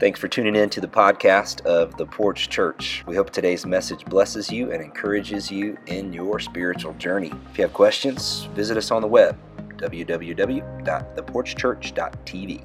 Thanks for tuning in to the podcast of The Porch Church. We hope today's message blesses you and encourages you in your spiritual journey. If you have questions, visit us on the web, www.theporchchurch.tv.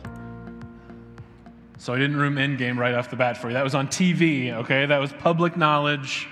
So I didn't room Endgame right off the bat for you. That was on TV, okay? That was public knowledge.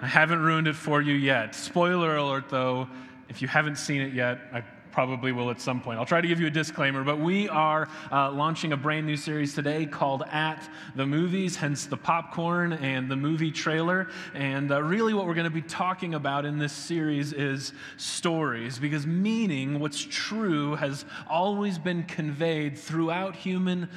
I haven't ruined it for you yet. Spoiler alert, though, if you haven't seen it yet, I probably will at some point. I'll try to give you a disclaimer, but we are uh, launching a brand new series today called At the Movies, hence the popcorn and the movie trailer. And uh, really, what we're going to be talking about in this series is stories, because meaning, what's true, has always been conveyed throughout human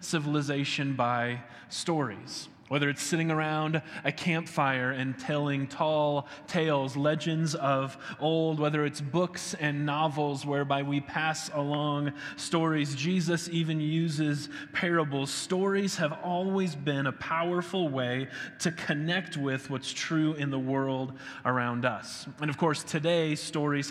civilization by stories. Whether it's sitting around a campfire and telling tall tales, legends of old, whether it's books and novels whereby we pass along stories, Jesus even uses parables. Stories have always been a powerful way to connect with what's true in the world around us. And of course, today, stories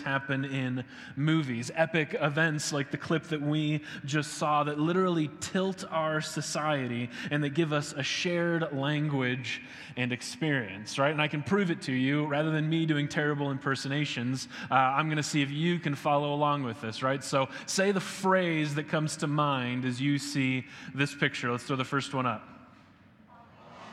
happen in movies, epic events like the clip that we just saw that literally tilt our society and that give us a shared language and experience, right? And I can prove it to you rather than me doing terrible impersonations. Uh, I'm going to see if you can follow along with this, right? So say the phrase that comes to mind as you see this picture. Let's throw the first one up.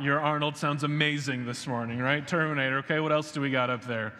Your Arnold sounds amazing this morning, right? Terminator. Okay, what else do we got up there?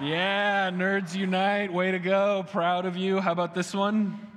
Yeah, Nerds Unite. Way to go. Proud of you. How about this one?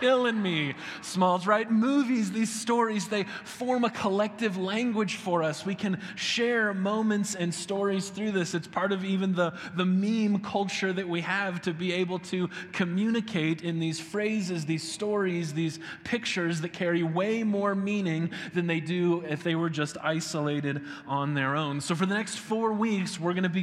Killing me. Smalls, right? Movies, these stories, they form a collective language for us. We can share moments and stories through this. It's part of even the, the meme culture that we have to be able to communicate in these phrases, these stories, these pictures that carry way more meaning than they do if they were just isolated on their own. So, for the next four weeks, we're going to be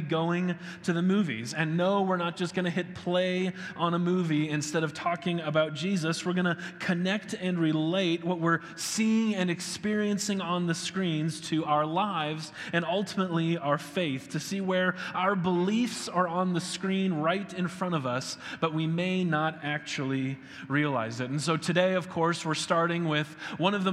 going to the movies. And no, we're not just going to hit play on a movie instead of talking about Jesus we're going to connect and relate what we're seeing and experiencing on the screens to our lives and ultimately our faith, to see where our beliefs are on the screen right in front of us, but we may not actually realize it. And so today, of course, we're starting with one of the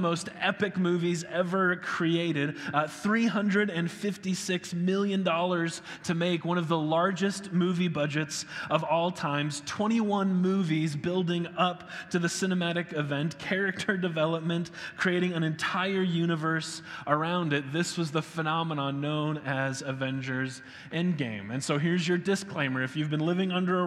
most epic movies ever created uh, $356 million to make one of the largest movie budgets of all times, 21 movies building up to the cinematic event, character development, creating an entire universe around it. This was the phenomenon known as Avengers Endgame. And so here's your disclaimer if you've been living under a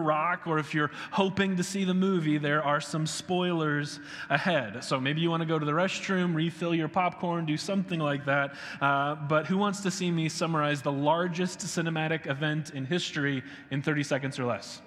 rock or if you're hoping to see the movie, there are some spoilers ahead. So maybe you want to go to the restroom, refill your popcorn, do something like that. Uh, but who wants to see me summarize the largest cinematic event in history in 30 seconds or less?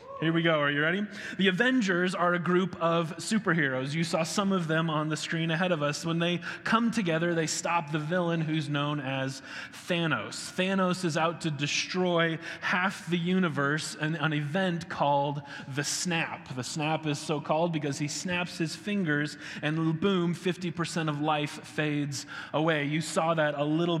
Here we go. Are you ready? The Avengers are a group of superheroes. You saw some of them on the screen ahead of us. When they come together, they stop the villain who's known as Thanos. Thanos is out to destroy half the universe in an event called the Snap. The Snap is so called because he snaps his fingers and boom, 50% of life fades away. You saw that a little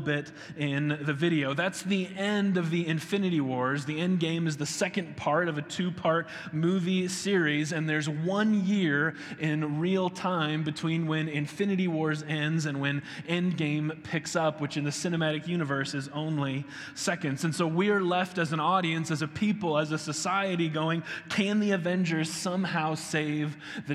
bit in the video. That's the end of the Infinity Wars. The end game is the second part of a two part part movie series, and there's one year in real time between when Infinity Wars ends and when Endgame picks up, which in the cinematic universe is only seconds. And so we're left as an audience, as a people, as a society going, can the Avengers somehow save the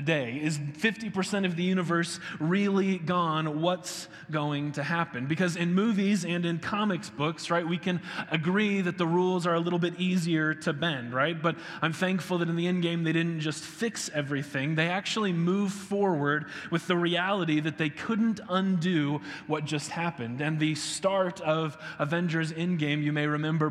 day? Is 50% of the universe really gone? What's going to happen? Because in movies and in comics books, right, we can agree that the rules are a little bit easier to bend, right? But I'm thankful that in the end game they didn't just fix everything, they actually moved forward with the reality that they couldn't undo what just happened. And the start of Avengers Endgame, you may remember,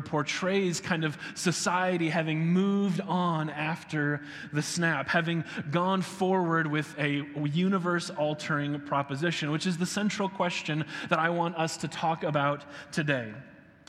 portrays kind of society having moved on after the snap, having gone forward with a universe altering proposition, which is the central question that I want us to talk about today.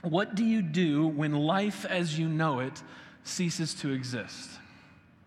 What do you do when life as you know it ceases to exist.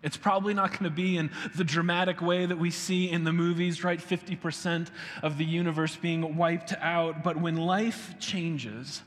It's probably not going to be in the dramatic way that we see in the movies, right? 50% of the universe being wiped out. But when life changes,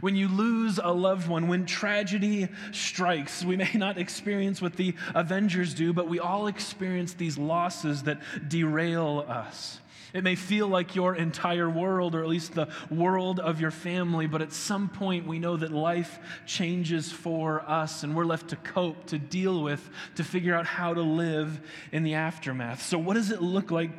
When you lose a loved one, when tragedy strikes, we may not experience what the Avengers do, but we all experience these losses that derail us. It may feel like your entire world, or at least the world of your family, but at some point we know that life changes for us and we're left to cope, to deal with, to figure out how to live in the aftermath. So, what does it look like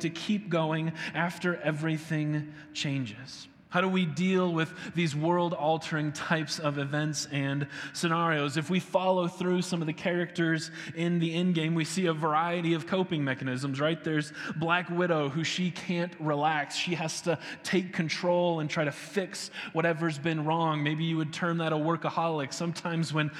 to keep going after everything changes? How do we deal with these world altering types of events and scenarios? If we follow through some of the characters in the end game, we see a variety of coping mechanisms, right? There's Black Widow, who she can't relax. She has to take control and try to fix whatever's been wrong. Maybe you would term that a workaholic. Sometimes when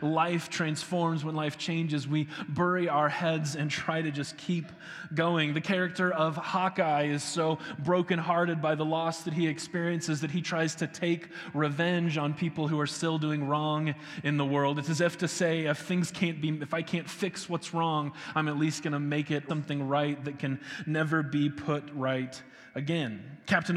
life transforms, when life changes, we bury our heads and try to just keep going. The character of Hawkeye is so brokenhearted by the loss that he experiences is that he tries to take revenge on people who are still doing wrong in the world. It's as if to say, if things can't be, if I can't fix what's wrong, I'm at least going to make it something right that can never be put right again. Captain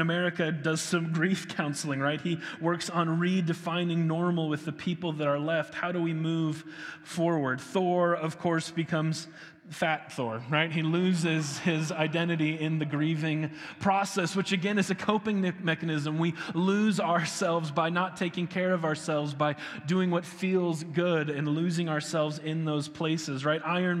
America does some grief counseling, right? He works on redefining normal with the people that are left. How do we move forward? Thor, of course, becomes fat Thor, right? He loses his identity in the grieving process, which again is a coping mechanism. We lose ourselves by not taking care of ourselves, by doing what feels good and losing ourselves in those places, right? Iron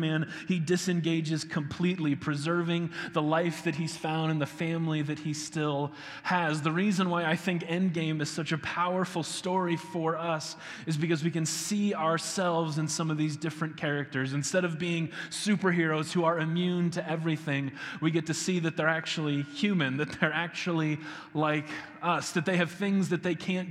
Man, he disengages completely, preserving the life that he's found and the family that he still has. The reason why I think Endgame is such a powerful story for us is because we can see ourselves in some of these different characters. Instead of being super superheroes who are immune to everything, we get to see that they're actually human, that they're actually like us, that they have things that they can't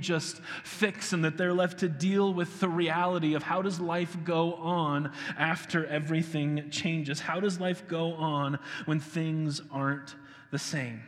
just fix, and that they're left to deal with the reality of how does life go on after everything changes? How does life go on when things aren't the same?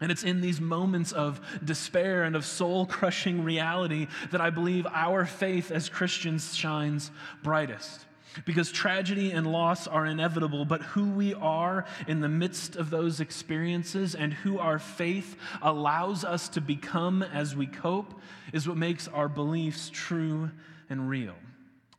And it's in these moments of despair and of soul crushing reality that I believe our faith as Christians shines brightest. Because tragedy and loss are inevitable, but who we are in the midst of those experiences and who our faith allows us to become as we cope is what makes our beliefs true and real.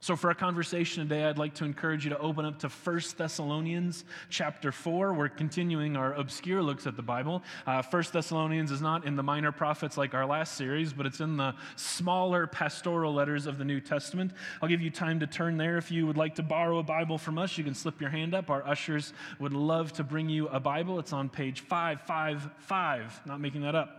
So for our conversation today, I'd like to encourage you to open up to 1 Thessalonians chapter 4. We're continuing our obscure looks at the Bible. Uh, 1 Thessalonians is not in the minor prophets like our last series, but it's in the smaller pastoral letters of the New Testament. I'll give you time to turn there. If you would like to borrow a Bible from us, you can slip your hand up. Our ushers would love to bring you a Bible. It's on page 555. Not making that up.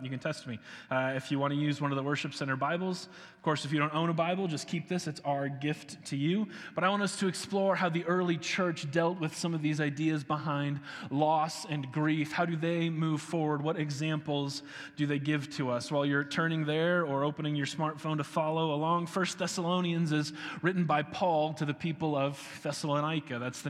You can test me. Uh, if you want to use one of the Worship Center Bibles, of course, if you don't own a Bible, just keep this. It's our gift to you. But I want us to explore how the early church dealt with some of these ideas behind loss and grief. How do they move forward? What examples do they give to us? While you're turning there or opening your smartphone to follow along, First Thessalonians is written by Paul to the people of Thessalonica. That's the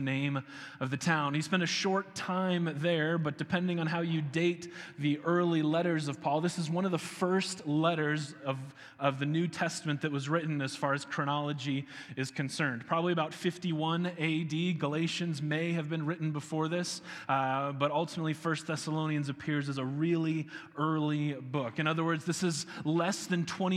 name of the town. He spent a short time there, but depending on how you date the early letters of Paul, this is one of the first letters of, of the New Testament that was written as far as chronology is concerned. Probably about 51 AD. Galatians may have been written before this, uh, but ultimately, First Thessalonians appears as a really early book. In other words, this is less than 20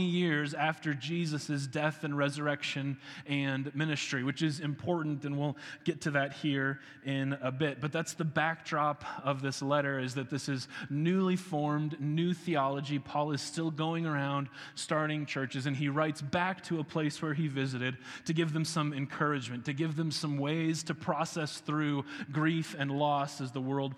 years after Jesus' death and resurrection and ministry, which is important, and we'll get to that here in a bit. But that's the backdrop of this letter is that this is newly formed, new theology. Paul is still going around starting churches, and he writes back to a place where he visited to give them some encouragement, to give them some ways to process through grief and loss as the world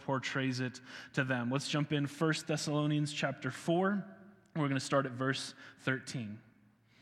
portrays it to them. Let's jump in 1 Thessalonians chapter 4. We're going to start at verse 13.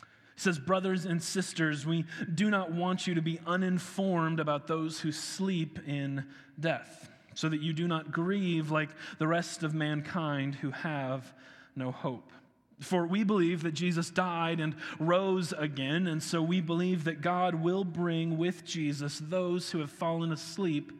It says, Brothers and sisters, we do not want you to be uninformed about those who sleep in death, so that you do not grieve like the rest of mankind who have no hope. For we believe that Jesus died and rose again, and so we believe that God will bring with Jesus those who have fallen asleep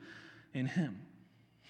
in him.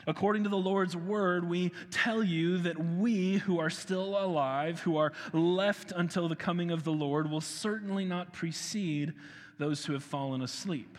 According to the Lord's word, we tell you that we who are still alive, who are left until the coming of the Lord, will certainly not precede those who have fallen asleep.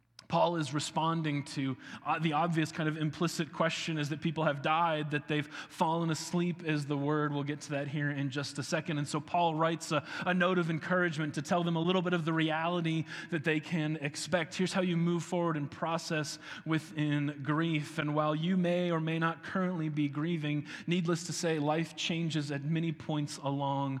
Paul is responding to uh, the obvious kind of implicit question is that people have died, that they've fallen asleep, is the word. We'll get to that here in just a second. And so Paul writes a, a note of encouragement to tell them a little bit of the reality that they can expect. Here's how you move forward and process within grief. And while you may or may not currently be grieving, needless to say, life changes at many points along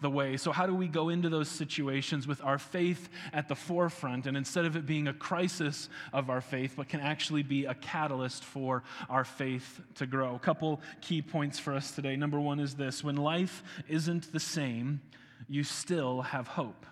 the way. So, how do we go into those situations with our faith at the forefront? And instead of it being a crisis, of our faith, but can actually be a catalyst for our faith to grow. A couple key points for us today. Number one is this when life isn't the same, you still have hope.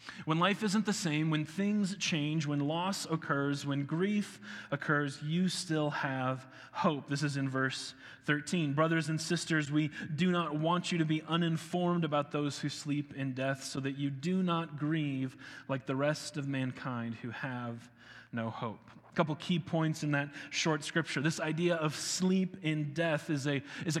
When life isn't the same, when things change, when loss occurs, when grief occurs, you still have hope. This is in verse 13. Brothers and sisters, we do not want you to be uninformed about those who sleep in death, so that you do not grieve like the rest of mankind who have no hope. A couple key points in that short scripture. This idea of sleep in death is a, is a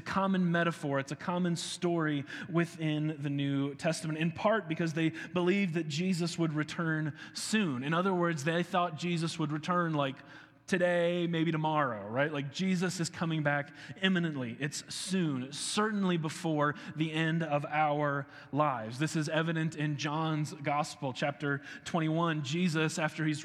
common metaphor, it's a common story within the New Testament, in part because they believed that Jesus would return soon. In other words, they thought Jesus would return like today, maybe tomorrow, right? Like Jesus is coming back imminently. It's soon, certainly before the end of our lives. This is evident in John's Gospel, chapter 21. Jesus, after he's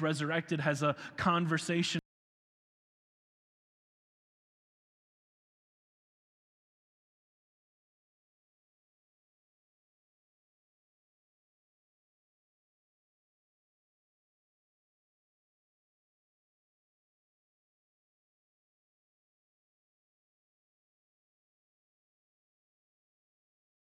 resurrected, has a conversation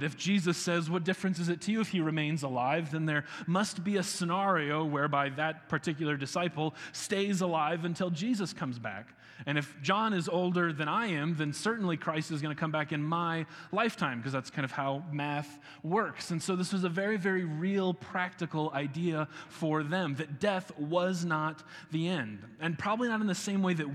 If Jesus says, What difference is it to you if he remains alive? then there must be a scenario whereby that particular disciple stays alive until Jesus comes back. And if John is older than I am, then certainly Christ is going to come back in my lifetime, because that's kind of how math works. And so this was a very, very real, practical idea for them that death was not the end. And probably not in the same way that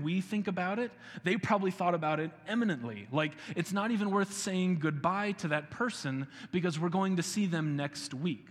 we think about it. They probably thought about it eminently. Like, it's not even worth saying goodbye to that person because we're going to see them next week.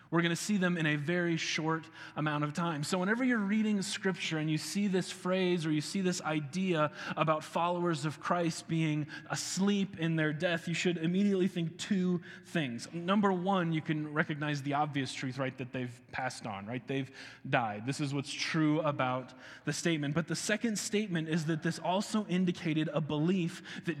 We're going to see them in a very short amount of time. So, whenever you're reading scripture and you see this phrase or you see this idea about followers of Christ being asleep in their death, you should immediately think two things. Number one, you can recognize the obvious truth, right, that they've passed on, right? They've died. This is what's true about the statement. But the second statement is that this also indicated a belief that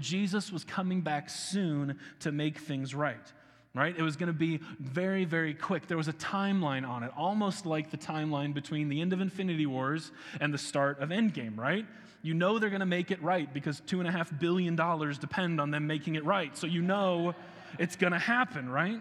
Jesus was coming back soon to make things right right? It was going to be very, very quick. There was a timeline on it, almost like the timeline between the end of Infinity Wars and the start of Endgame, right? You know they're going to make it right because $2.5 billion depend on them making it right. So you know it's going to happen, right?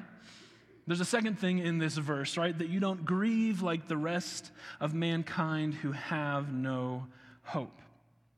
There's a second thing in this verse, right? That you don't grieve like the rest of mankind who have no hope.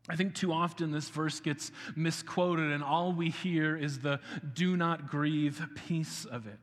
I think too often this verse gets misquoted, and all we hear is the do not grieve piece of it.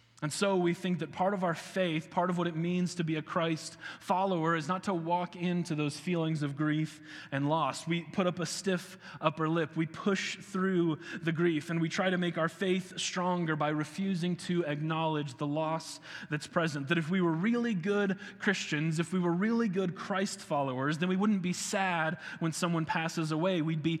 And so we think that part of our faith, part of what it means to be a Christ follower, is not to walk into those feelings of grief and loss. We put up a stiff upper lip. We push through the grief, and we try to make our faith stronger by refusing to acknowledge the loss that's present. That if we were really good Christians, if we were really good Christ followers, then we wouldn't be sad when someone passes away. We'd be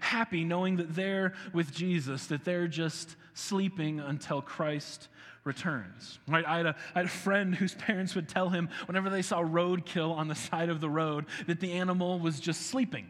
happy knowing that they're with Jesus, that they're just sleeping until Christ returns. Right? I had, a, I had a friend whose parents would tell him whenever they saw roadkill on the side of the road that the animal was just sleeping.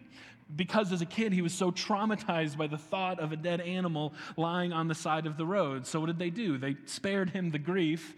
Because as a kid, he was so traumatized by the thought of a dead animal lying on the side of the road. So, what did they do? They spared him the grief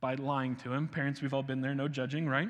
by lying to him. Parents, we've all been there, no judging, right?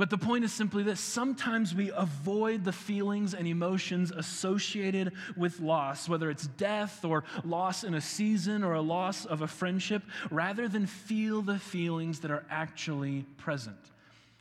But the point is simply this sometimes we avoid the feelings and emotions associated with loss, whether it's death or loss in a season or a loss of a friendship, rather than feel the feelings that are actually present.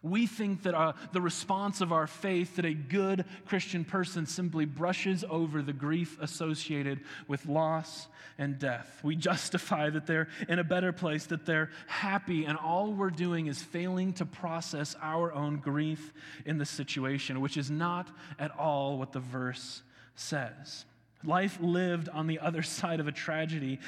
We think that uh, the response of our faith, that a good Christian person simply brushes over the grief associated with loss and death. We justify that they're in a better place, that they're happy, and all we're doing is failing to process our own grief in the situation, which is not at all what the verse says. Life lived on the other side of a tragedy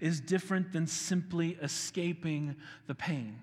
is different than simply escaping the pain.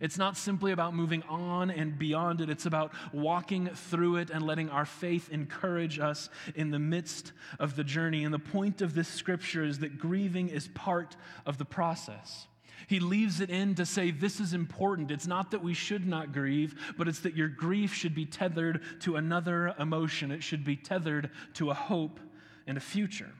It's not simply about moving on and beyond it. It's about walking through it and letting our faith encourage us in the midst of the journey. And the point of this scripture is that grieving is part of the process. He leaves it in to say, This is important. It's not that we should not grieve, but it's that your grief should be tethered to another emotion. It should be tethered to a hope and a future.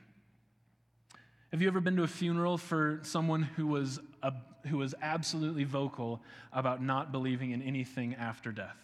Have you ever been to a funeral for someone who was a who was absolutely vocal about not believing in anything after death.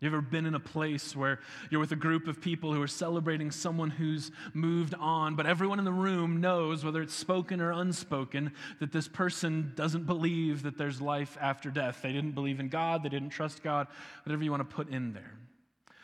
You ever been in a place where you're with a group of people who are celebrating someone who's moved on, but everyone in the room knows, whether it's spoken or unspoken, that this person doesn't believe that there's life after death? They didn't believe in God, they didn't trust God, whatever you want to put in there.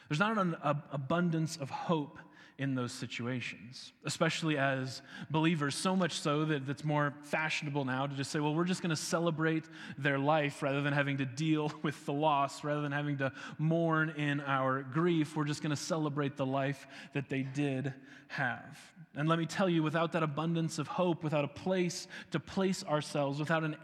There's not an abundance of hope in those situations, especially as believers, so much so that it's more fashionable now to just say, well, we're just going to celebrate their life rather than having to deal with the loss, rather than having to mourn in our grief. We're just going to celebrate the life that they did have. And let me tell you, without that abundance of hope, without a place to place ourselves, without an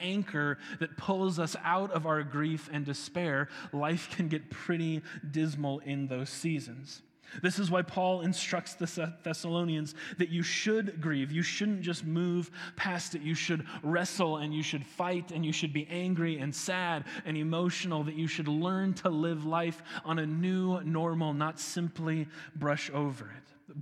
anchor that pulls us out of our grief and despair, life can get pretty dismal in those seasons. This is why Paul instructs the Thessalonians that you should grieve. You shouldn't just move past it. You should wrestle and you should fight and you should be angry and sad and emotional, that you should learn to live life on a new normal, not simply brush over it.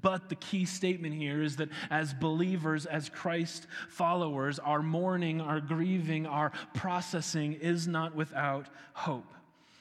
But the key statement here is that as believers, as Christ followers, our mourning, our grieving, our processing is not without hope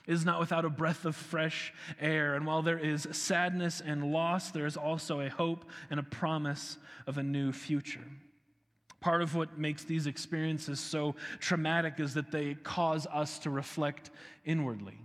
is not without a breath of fresh air. And while there is sadness and loss, there is also a hope and a promise of a new future. Part of what makes these experiences so traumatic is that they cause us to reflect inwardly.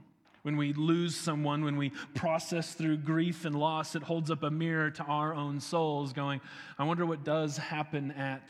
When we lose someone, when we process through grief and loss, it holds up a mirror to our own souls, going, I wonder what does happen at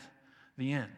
the end.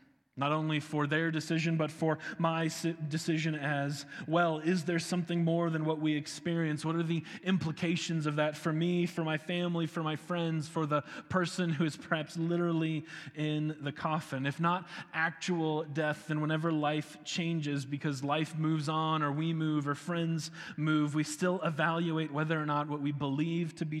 Not only for their decision, but for my decision as well. Is there something more than what we experience? What are the implications of that for me, for my family, for my friends, for the person who is perhaps literally in the coffin? If not actual death, then whenever life changes because life moves on, or we move, or friends move, we still evaluate whether or not what we believe to be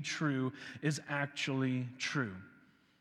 true is actually true.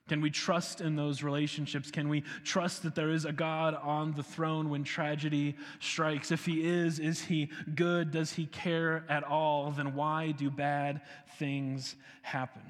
Can we trust in those relationships? Can we trust that there is a God on the throne when tragedy strikes? If He is, is He good? Does He care at all? Then why do bad things happen?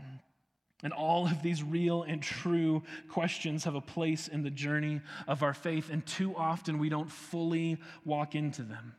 And all of these real and true questions have a place in the journey of our faith, and too often we don't fully walk into them.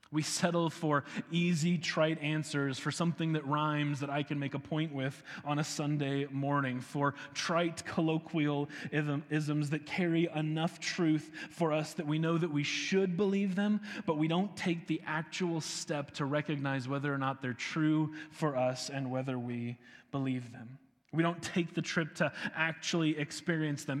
We settle for easy, trite answers, for something that rhymes that I can make a point with on a Sunday morning, for trite colloquial isms that carry enough truth for us that we know that we should believe them, but we don't take the actual step to recognize whether or not they're true for us and whether we believe them. We don't take the trip to actually experience them.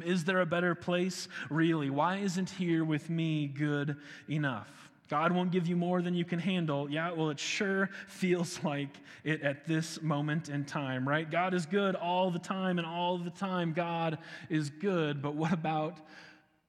Is there a better place? Really? Why isn't here with me good enough? God won't give you more than you can handle. Yeah, well, it sure feels like it at this moment in time, right? God is good all the time, and all the time, God is good. But what about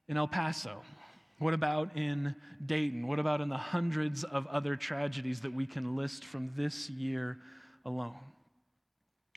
in El Paso? What about in Dayton? What about in the hundreds of other tragedies that we can list from this year alone?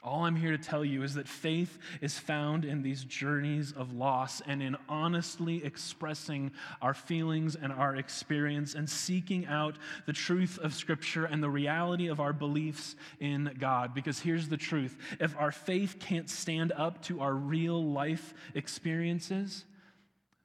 All I'm here to tell you is that faith is found in these journeys of loss and in honestly expressing our feelings and our experience and seeking out the truth of Scripture and the reality of our beliefs in God. Because here's the truth if our faith can't stand up to our real life experiences,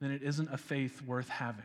then it isn't a faith worth having.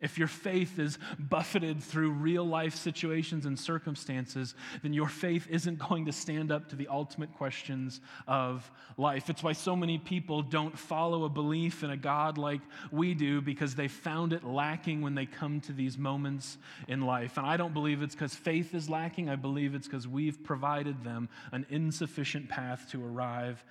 If your faith is buffeted through real life situations and circumstances, then your faith isn't going to stand up to the ultimate questions of life. It's why so many people don't follow a belief in a God like we do because they found it lacking when they come to these moments in life. And I don't believe it's because faith is lacking, I believe it's because we've provided them an insufficient path to arrive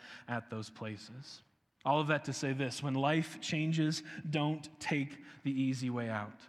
at those places. All of that to say this when life changes, don't take the easy way out.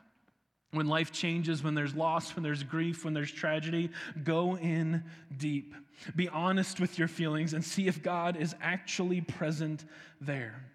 When life changes, when there's loss, when there's grief, when there's tragedy, go in deep. Be honest with your feelings and see if God is actually present there.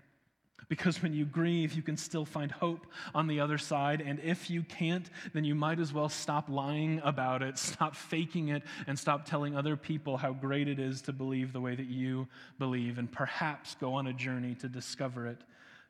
Because when you grieve, you can still find hope on the other side. And if you can't, then you might as well stop lying about it, stop faking it, and stop telling other people how great it is to believe the way that you believe, and perhaps go on a journey to discover it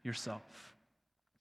yourself.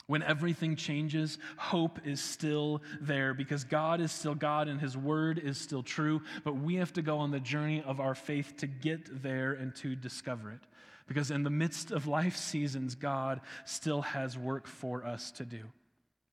When everything changes, hope is still there because God is still God and His word is still true, but we have to go on the journey of our faith to get there and to discover it. Because in the midst of life seasons, God still has work for us to do.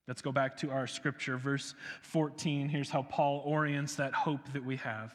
Let's go back to our scripture, verse 14. Here's how Paul orients that hope that we have.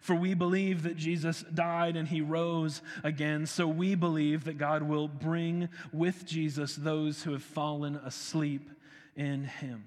For we believe that Jesus died and he rose again, so we believe that God will bring with Jesus those who have fallen asleep in him.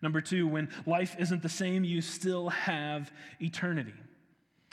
Number two, when life isn't the same, you still have eternity.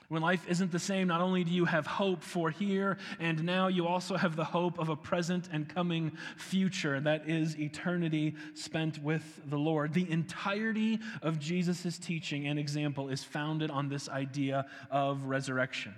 When life isn't the same, not only do you have hope for here and now, you also have the hope of a present and coming future that is eternity spent with the Lord. The entirety of Jesus' teaching and example is founded on this idea of resurrection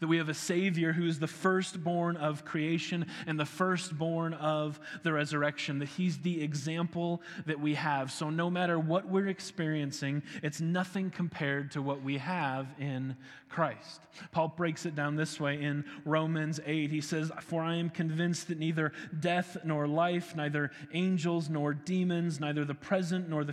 that we have a Savior who is the firstborn of creation and the firstborn of the resurrection, that He's the example that we have. So, no matter what we're experiencing, it's nothing compared to what we have in Christ. Paul breaks it down this way in Romans 8. He says, For I am convinced that neither death nor life, neither angels nor demons, neither the present nor the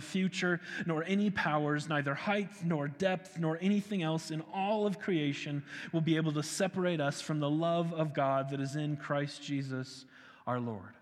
future, nor any powers, neither height nor depth, nor anything else in all of creation will be able to separate us from the love of God that is in Christ Jesus our Lord.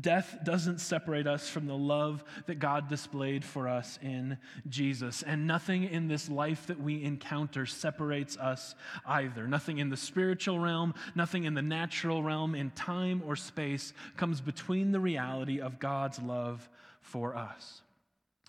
Death doesn't separate us from the love that God displayed for us in Jesus. And nothing in this life that we encounter separates us either. Nothing in the spiritual realm, nothing in the natural realm, in time or space, comes between the reality of God's love for us.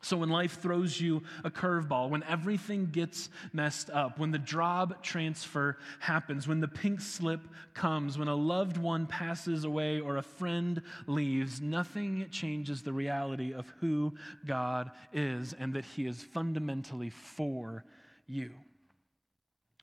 So, when life throws you a curveball, when everything gets messed up, when the job transfer happens, when the pink slip comes, when a loved one passes away or a friend leaves, nothing changes the reality of who God is and that He is fundamentally for you.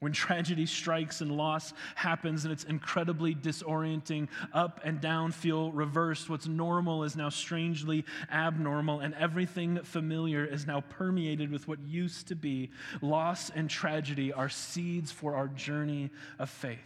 When tragedy strikes and loss happens and it's incredibly disorienting, up and down feel reversed. What's normal is now strangely abnormal, and everything familiar is now permeated with what used to be. Loss and tragedy are seeds for our journey of faith.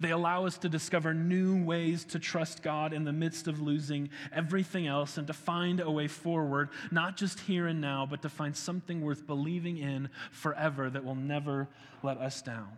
They allow us to discover new ways to trust God in the midst of losing everything else and to find a way forward, not just here and now, but to find something worth believing in forever that will never let us down.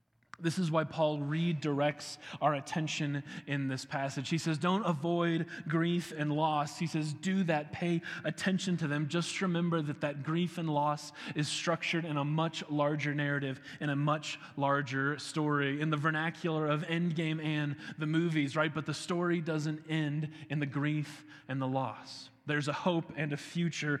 This is why Paul redirects our attention in this passage. He says, Don't avoid grief and loss. He says, Do that, pay attention to them. Just remember that that grief and loss is structured in a much larger narrative, in a much larger story, in the vernacular of Endgame and the movies, right? But the story doesn't end in the grief and the loss. There's a hope and a future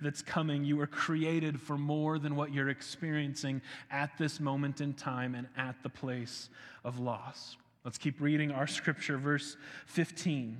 that's coming. You were created for more than what you're experiencing at this moment in time and at the place of loss. Let's keep reading our scripture, verse 15.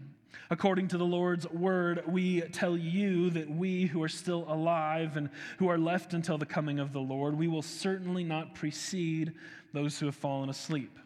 According to the Lord's word, we tell you that we who are still alive and who are left until the coming of the Lord, we will certainly not precede those who have fallen asleep.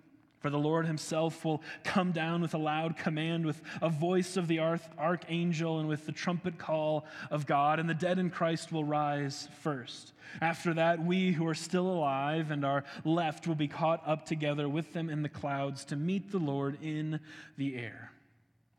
For the Lord himself will come down with a loud command, with a voice of the archangel, and with the trumpet call of God, and the dead in Christ will rise first. After that, we who are still alive and are left will be caught up together with them in the clouds to meet the Lord in the air.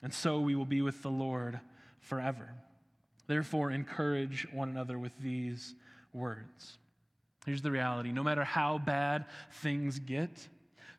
And so we will be with the Lord forever. Therefore, encourage one another with these words. Here's the reality no matter how bad things get,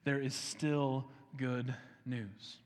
there is still good news.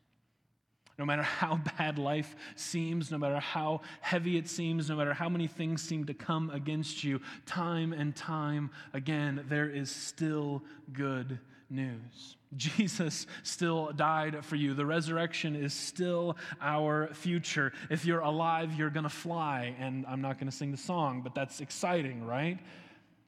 No matter how bad life seems, no matter how heavy it seems, no matter how many things seem to come against you, time and time again, there is still good news. Jesus still died for you. The resurrection is still our future. If you're alive, you're going to fly. And I'm not going to sing the song, but that's exciting, right?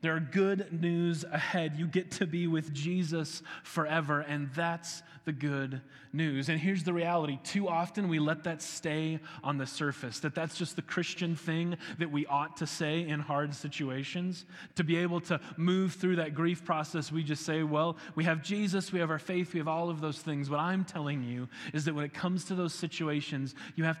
There are good news ahead. You get to be with Jesus forever, and that's the good news. And here's the reality too often we let that stay on the surface, that that's just the Christian thing that we ought to say in hard situations. To be able to move through that grief process, we just say, well, we have Jesus, we have our faith, we have all of those things. What I'm telling you is that when it comes to those situations, you have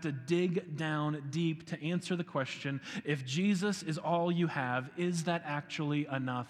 to dig down deep to answer the question if Jesus is all you have, is that actually enough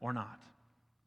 or not.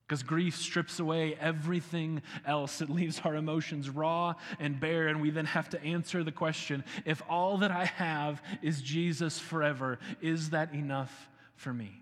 Because grief strips away everything else. It leaves our emotions raw and bare, and we then have to answer the question if all that I have is Jesus forever, is that enough for me?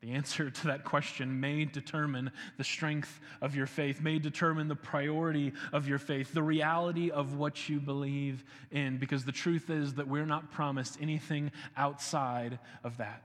The answer to that question may determine the strength of your faith, may determine the priority of your faith, the reality of what you believe in, because the truth is that we're not promised anything outside of that.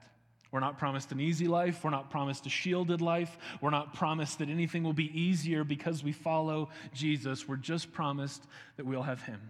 We're not promised an easy life. We're not promised a shielded life. We're not promised that anything will be easier because we follow Jesus. We're just promised that we'll have Him,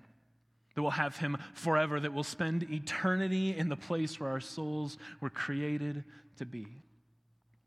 that we'll have Him forever, that we'll spend eternity in the place where our souls were created to be.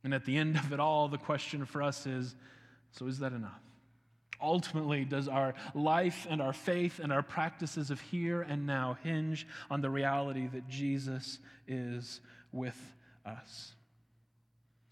And at the end of it all, the question for us is so is that enough? Ultimately, does our life and our faith and our practices of here and now hinge on the reality that Jesus is with us.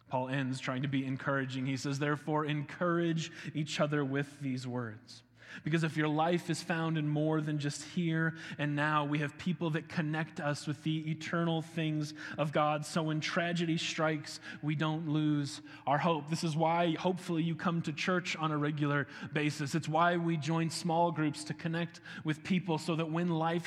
Paul ends trying to be encouraging. He says, Therefore, encourage each other with these words. Because if your life is found in more than just here and now, we have people that connect us with the eternal things of God. So when tragedy strikes, we don't lose our hope. This is why, hopefully, you come to church on a regular basis. It's why we join small groups to connect with people so that when life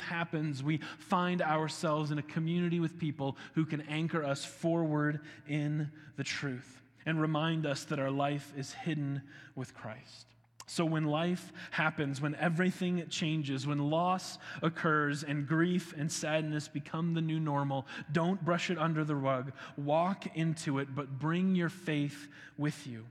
happens, we find ourselves in a community with people who can anchor us forward in the truth and remind us that our life is hidden with Christ. So, when life happens, when everything changes, when loss occurs and grief and sadness become the new normal, don't brush it under the rug. Walk into it, but bring your faith with you.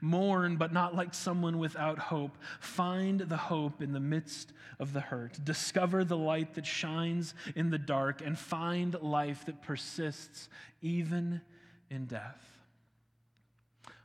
Mourn, but not like someone without hope. Find the hope in the midst of the hurt. Discover the light that shines in the dark, and find life that persists even in death.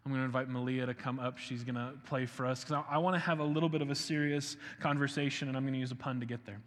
I'm going to invite Malia to come up. She's going to play for us because I, I want to have a little bit of a serious conversation, and I'm going to use a pun to get there.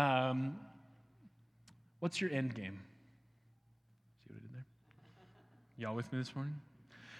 Um, what's your end game? See what I did there? Y'all with me this morning?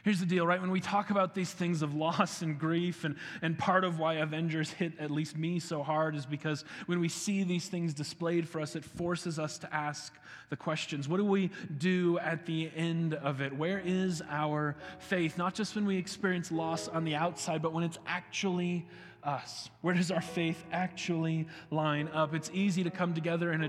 Here's the deal, right? When we talk about these things of loss and grief, and, and part of why Avengers hit at least me so hard is because when we see these things displayed for us, it forces us to ask the questions What do we do at the end of it? Where is our faith? Not just when we experience loss on the outside, but when it's actually us? Where does our faith actually line up? It's easy to come together in a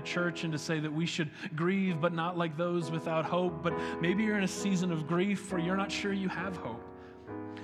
church and to say that we should grieve, but not like those without hope. But maybe you're in a season of grief where you're not sure you have hope.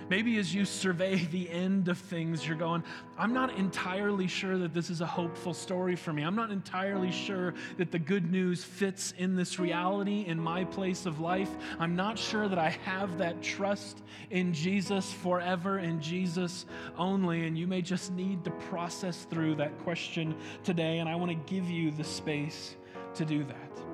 Maybe as you survey the end of things, you're going, I'm not entirely sure that this is a hopeful story for me. I'm not entirely sure that the good news fits in this reality in my place of life. I'm not sure that I have that trust in Jesus forever and Jesus only. And you may just need to process through that question today. And I want to give you the space to do that.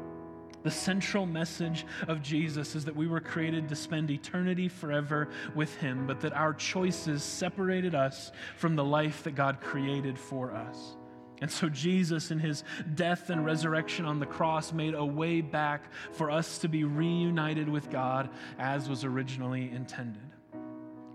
The central message of Jesus is that we were created to spend eternity forever with Him, but that our choices separated us from the life that God created for us. And so, Jesus, in his death and resurrection on the cross, made a way back for us to be reunited with God as was originally intended.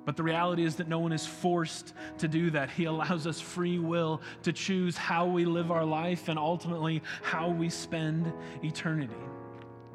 But the reality is that no one is forced to do that. He allows us free will to choose how we live our life and ultimately how we spend eternity.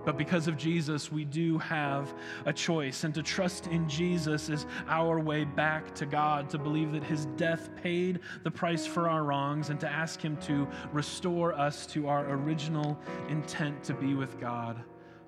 But because of Jesus, we do have a choice. And to trust in Jesus is our way back to God, to believe that his death paid the price for our wrongs, and to ask him to restore us to our original intent to be with God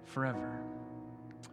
forever.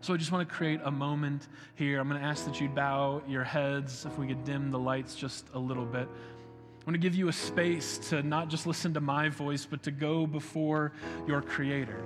So I just want to create a moment here. I'm going to ask that you bow your heads, if we could dim the lights just a little bit. I want to give you a space to not just listen to my voice, but to go before your Creator.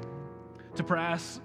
To perhaps,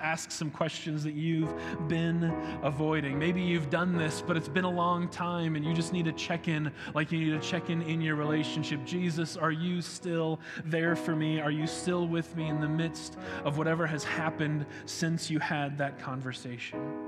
ask some questions that you've been avoiding. Maybe you've done this, but it's been a long time and you just need to check in like you need to check in in your relationship. Jesus, are you still there for me? Are you still with me in the midst of whatever has happened since you had that conversation?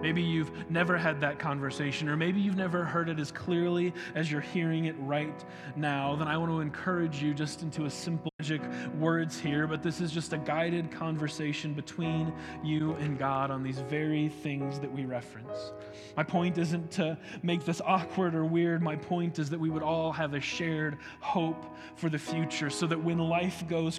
Maybe you've never had that conversation, or maybe you've never heard it as clearly as you're hearing it right now. Then I want to encourage you just into a simple magic words here, but this is just a guided conversation between you and God on these very things that we reference. My point isn't to make this awkward or weird. My point is that we would all have a shared hope for the future so that when life goes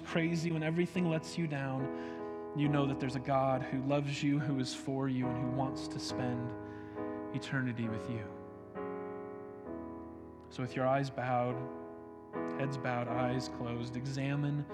crazy, when everything lets you down, you know that there's a God who loves you, who is for you, and who wants to spend eternity with you. So, with your eyes bowed, heads bowed, eyes closed, examine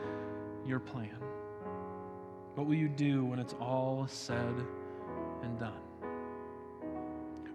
your plan. What will you do when it's all said and done?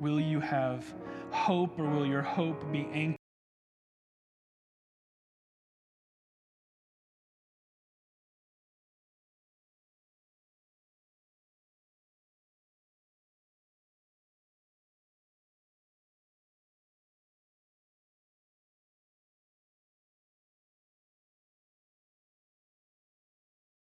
Will you have hope, or will your hope be anchored?